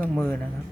รื่องมือนะครับ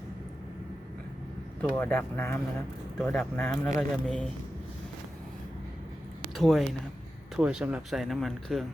ตัวดักน้ำนะครับ ตัวดักน้ำแล้วก็จะมี ถ้วยนะครับ ถ้วยสำหรับใส่น้ำมันเครื่อง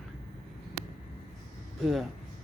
เพื่อ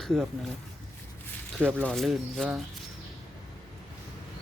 เคลือบนะครับ เคลือบหล่อลื่นก็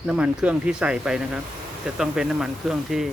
น้ำมันเครื่องที่ใส่ไปนะครับ จะต้องเป็นน้ำมันเครื่องที่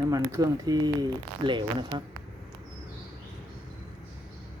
น้ำมันเครื่องที่เหลวนะครับ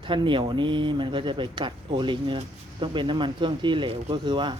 ถ้าเหนียวนี่มันก็จะไปกัดโอลิงเนะครับต้องเป็นน้ำมันเครื่องที่เหลวก็คือว่า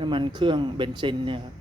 น้ำมันเครื่องเบนซินเนี่ยครับ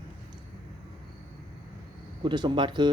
คุณสมบัติคือ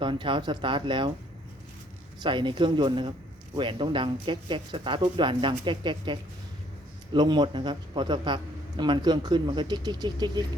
ตอนเช้าสตาร์ทแล้ว ใส่ในเครื่องยนต์นะครับแหวนต้องดังแก๊กแก๊กสตาร์ทปุ๊บด่านดังแก๊กแก๊กแก๊กลงหมดนะครับ พอสักพักน้ำมันเครื่องขึ้นมันก็จิกจิกจิกจิกจิก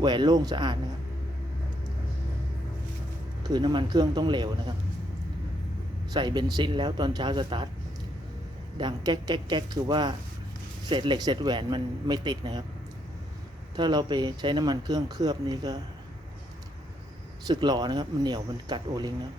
แหวนโล่งสะอาดนะครับ คือน้ำมันเครื่องต้องเหลวนะครับ ใส่เบนซินแล้วตอนเช้าสตาร์ทดังแก๊กแก๊กแก๊กคือว่าเศษเหล็กเศษแหวนมันไม่ติดนะครับ ถ้าเราไปใช้น้ำมันเครื่องเคลือบนี่ก็สึกหล่อนะครับ มันเหนียวมันกัดโอลิงนะ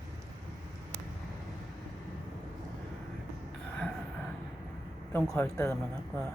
ต้องคอยเติมนะครับว่า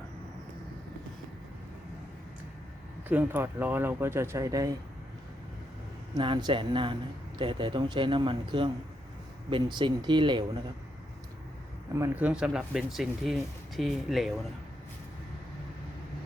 เครื่องถอดล้อเราก็จะใช้ได้นานแสนนานนะแต่แต่ต้องใช้น้ำมันเครื่อง เบนซินที่เหลวนะครับน้ำมันเครื่องสำหรับเบนซินที่ที่เหลวนะครับ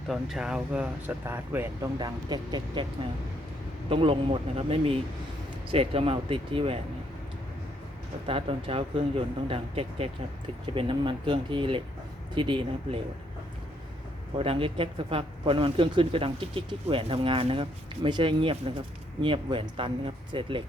ตอนเช้าก็สตาร์ทแหวนต้องดังแจ๊กแจ๊กแจ๊กนะต้องลงหมดนะครับ ไม่มีเศษกระเมาติดที่แหวนนะสตาร์ทตอนเช้าเครื่องยนต์ต้องดังแจ๊กแจ๊กครับถึงจะเป็นน้ำมันเครื่องที่เหลวที่ดีนะครับเหลวพอดังแก๊กสักพักพอน้ำมันเครื่องขึ้นก็ดังจิ๊กจิ๊กจิ๊กแหวนทำงานนะครับ ไม่ใช่เงียบนะครับ เงียบแหวนตันนะครับ เศษเหล็ก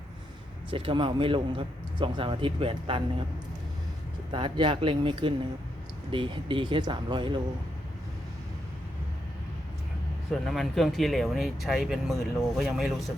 เศษขมเหลาไม่ลงครับสองสามอาทิตย์แหวนตันนะครับ สตาร์ทยากเร่งไม่ขึ้นนะครับ ดีดีแค่สามร้อยโล ส่วนน้ำมันเครื่องที่เหลวนี่ใช้เป็นหมื่นโลก็ยังไม่รู้สึก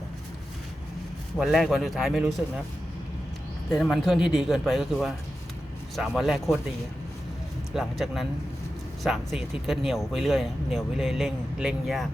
วันแรกวันสุดท้ายไม่รู้สึกนะแต่น้ำมันเครื่องที่ดีเกินไปก็คือว่าสามวันแรกโคตรดี หลังจากนั้นสามสี่อาทิตย์ก็เหนียวไปเรื่อยนะเหนียวไปเรื่อยเร่งเร่งยาก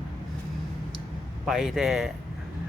ไปแต่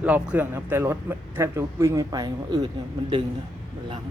รอบเครื่องนะครับ แต่รถแทบจะวิ่งไม่ไปเพราะอืดเนี่ยมันดึงนะมันลัง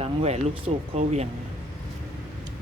ลังแหวนลูกสูบเขาเวียง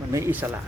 มันไม่อิสระ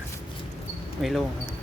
ไม่โล่งครับ